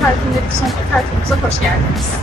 restoranımıza hoş geldiniz.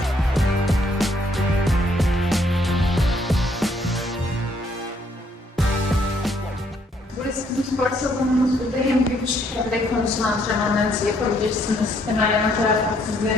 Burası spor salonumuz. Burada hem güç hem de kondisyon antrenmanlarınızı yapabilirsiniz. Hemen yan tarafta sizi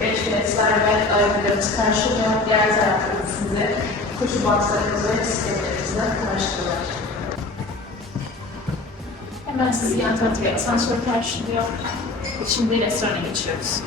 beş presler ve ayaklarınız karşılıyor. Diğer tarafta sizi koşu boxlarınız ve bisikletlerinizle Hemen sizi yan tarafta bir asansör karşılıyor. Şimdi restorana geçiyoruz.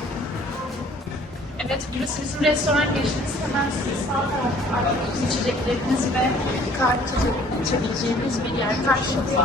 Evet, burası bizim restoran geçtiğiniz hemen sizi sağ tarafta aldığınız içecekleriniz ve kartı içebileceğiniz bir yer karşılıyor.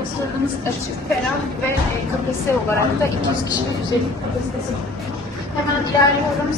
Restoranımız açık, ferah ve e, kapasite olarak da 200 kişinin üzerinde kapasitesi. Hemen ilerliyorum.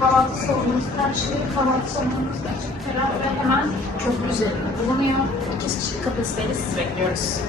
Kahvaltı salonumuz karşılıyor. Kahvaltı salonumuz da açık, ferah ve hemen köprü üzerinde bulunuyor. 200 kişilik kapasiteyle sizi bekliyoruz.